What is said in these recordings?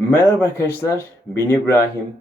Merhaba arkadaşlar, ben İbrahim.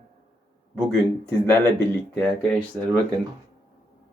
Bugün sizlerle birlikte arkadaşlar bakın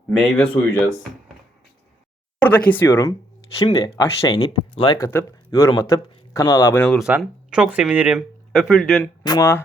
meyve soyacağız. Burada kesiyorum. Şimdi aşağı inip like atıp yorum atıp kanala abone olursan çok sevinirim. Öpüldün. Mua.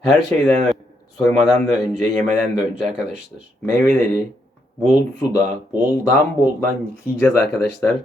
Her şeyden soymadan da önce, yemeden de önce arkadaşlar meyveleri bol suda, boldan boldan yıkayacağız arkadaşlar.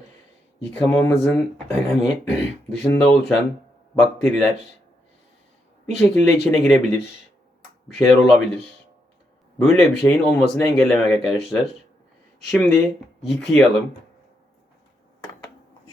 Yıkamamızın önemi dışında oluşan bakteriler bir şekilde içine girebilir. Bir şeyler olabilir. Böyle bir şeyin olmasını engellemek arkadaşlar. Şimdi yıkayalım.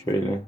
Şöyle.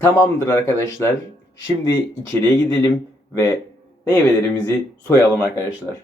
Tamamdır arkadaşlar. Şimdi içeriye gidelim ve meyvelerimizi soyalım arkadaşlar.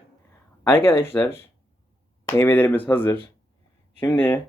Arkadaşlar meyvelerimiz hazır. Şimdi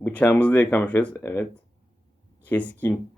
bıçağımızı da yıkamışız. Evet. Keskin.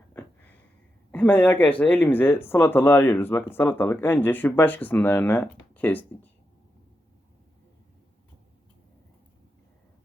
Hemen arkadaşlar elimize salatalığı arıyoruz. Bakın salatalık önce şu baş kısımlarını kestik.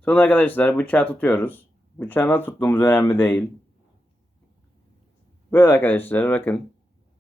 Sonra arkadaşlar bıçağı tutuyoruz. Bıçağı nasıl tuttuğumuz önemli değil. Böyle arkadaşlar bakın.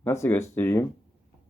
Nasıl göstereyim?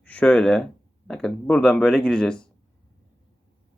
Şöyle. Bakın buradan böyle gireceğiz.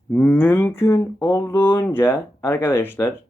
Mümkün olduğunca arkadaşlar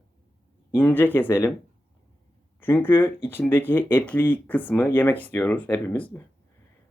ince keselim. Çünkü içindeki etli kısmı yemek istiyoruz hepimiz.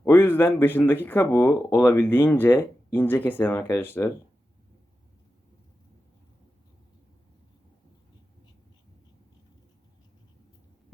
O yüzden dışındaki kabuğu olabildiğince ince keselim arkadaşlar.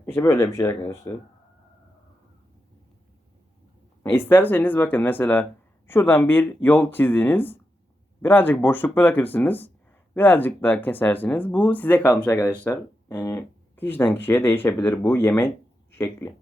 İşte böyle bir şey arkadaşlar. İsterseniz bakın mesela şuradan bir yol çizdiniz. Birazcık boşluk bırakırsınız. Birazcık daha kesersiniz. Bu size kalmış arkadaşlar. Yani kişiden kişiye değişebilir bu yeme şekli.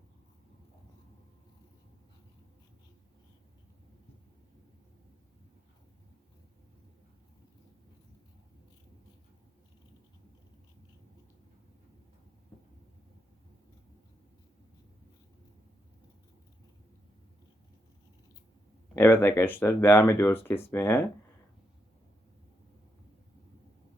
Evet arkadaşlar devam ediyoruz kesmeye.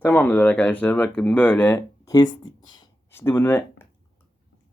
Tamamdır arkadaşlar bakın böyle kestik. Şimdi bunu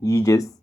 yiyeceğiz.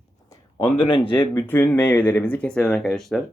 Ondan önce bütün meyvelerimizi keselim arkadaşlar.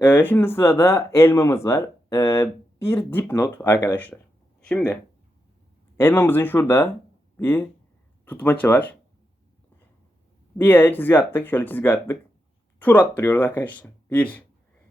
Ee, şimdi sırada elmamız var. Ee, bir dipnot arkadaşlar. Şimdi elmamızın şurada bir tutmaçı var. Bir yere çizgi attık. Şöyle çizgi attık. Tur attırıyoruz arkadaşlar. 1,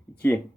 2,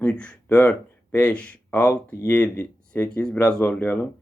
3, 4, 5, 6, 7, 8. Biraz zorlayalım.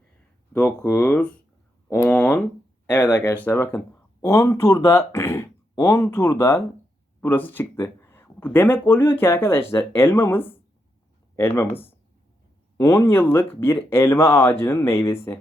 9, 10. Evet arkadaşlar bakın. 10 turda 10 turda burası çıktı. Demek oluyor ki arkadaşlar elmamız elmamız 10 yıllık bir elma ağacının meyvesi.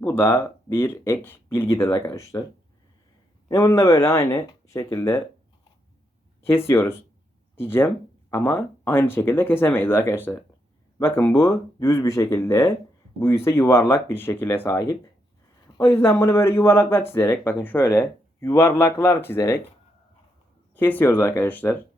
Bu da bir ek bilgidir arkadaşlar. Ve bunu da böyle aynı şekilde kesiyoruz diyeceğim ama aynı şekilde kesemeyiz arkadaşlar. Bakın bu düz bir şekilde, bu ise yuvarlak bir şekilde sahip. O yüzden bunu böyle yuvarlaklar çizerek, bakın şöyle yuvarlaklar çizerek kesiyoruz arkadaşlar.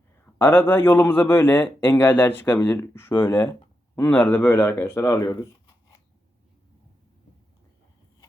Arada yolumuza böyle engeller çıkabilir. Şöyle. Bunları da böyle arkadaşlar alıyoruz.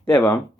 Devam.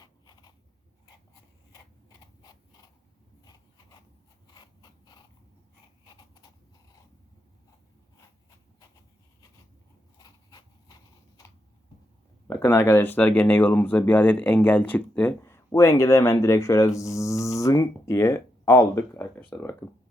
Bakın arkadaşlar gene yolumuza bir adet engel çıktı. Bu engeli hemen direkt şöyle zınk diye aldık arkadaşlar bakın.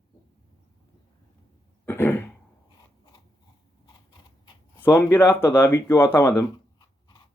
Son bir haftada video atamadım.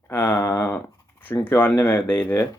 Aa, çünkü annem evdeydi.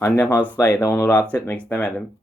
Annem hastaydı. Onu rahatsız etmek istemedim.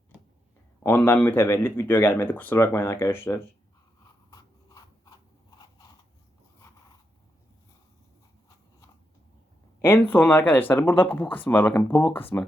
Ondan mütevellit video gelmedi. Kusura bakmayın arkadaşlar. En son arkadaşlar burada popo kısmı var. Bakın popo kısmı.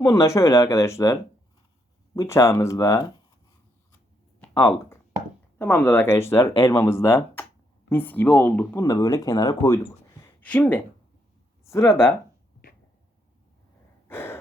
Bununla şöyle arkadaşlar bıçağımızla aldık. Tamamdır arkadaşlar. Elmamız da mis gibi oldu. Bunu da böyle kenara koyduk. Şimdi sırada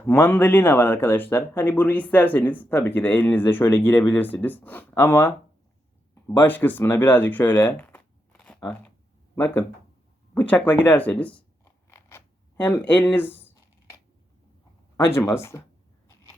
mandalina var arkadaşlar. Hani bunu isterseniz tabii ki de elinizle şöyle girebilirsiniz. Ama baş kısmına birazcık şöyle bakın bıçakla girerseniz hem eliniz acımaz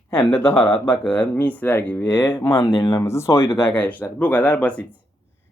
hem de daha rahat bakın misler gibi mandalinamızı soyduk arkadaşlar. Bu kadar basit.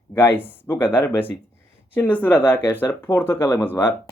Guys bu kadar basit. Şimdi sırada arkadaşlar portakalımız var.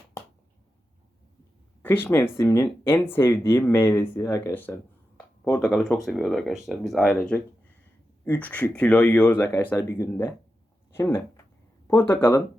Kış mevsiminin en sevdiğim meyvesi arkadaşlar. Portakalı çok seviyoruz arkadaşlar. Biz ailecek 3 kilo yiyoruz arkadaşlar bir günde. Şimdi portakalın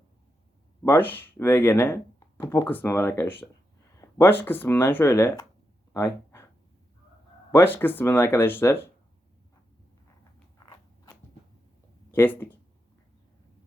baş ve gene pupo kısmı var arkadaşlar. Baş kısmından şöyle ay baş kısmını arkadaşlar kestik.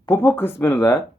Popo kısmını da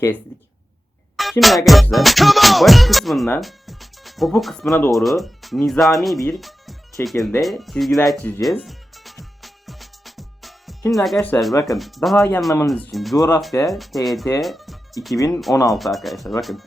kestik. Şimdi arkadaşlar baş kısmından popo kısmına doğru nizami bir şekilde çizgiler çizeceğiz. Şimdi arkadaşlar bakın daha iyi anlamanız için coğrafya TYT 2016 arkadaşlar bakın.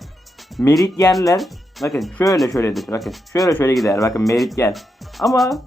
Meridyenler bakın şöyle şöyledir bakın şöyle şöyle gider bakın meridyen. Ama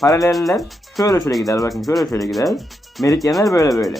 paraleller şöyle şöyle gider bakın şöyle şöyle gider. Meridyenler böyle böyle.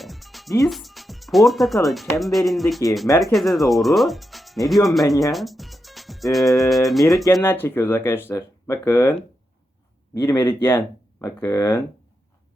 Biz portakalı çemberindeki merkeze doğru ne diyorum ben ya? Ee, meridyenler çekiyoruz arkadaşlar. Bakın. Bir meridyen. Bakın.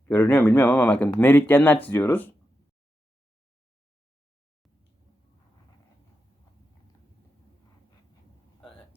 Görünüyor mu bilmiyorum ama bakın. Meridyenler çiziyoruz.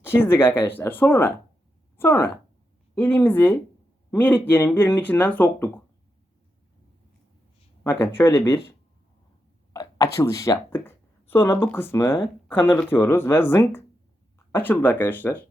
Çizdik arkadaşlar. Sonra sonra elimizi meridyenin birinin içinden soktuk. Bakın şöyle bir açılış yaptık. Sonra bu kısmı kanırtıyoruz ve zınk açıldı arkadaşlar.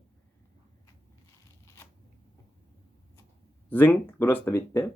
Zınk burası da bitti.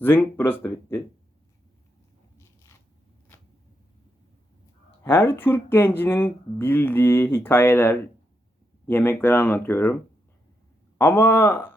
Zınk burası da bitti. Her Türk gencinin bildiği hikayeler, yemekleri anlatıyorum. Ama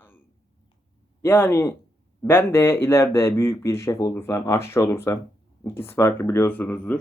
yani ben de ileride büyük bir şef olursam, aşçı olursam, ikisi farklı biliyorsunuzdur.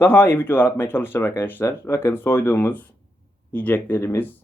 Daha iyi videolar atmaya çalışacağım arkadaşlar. Bakın soyduğumuz yiyeceklerimiz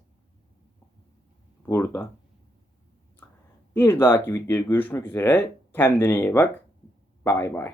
burada. Bir dahaki videoda görüşmek üzere. Kendine iyi bak. Bay bay.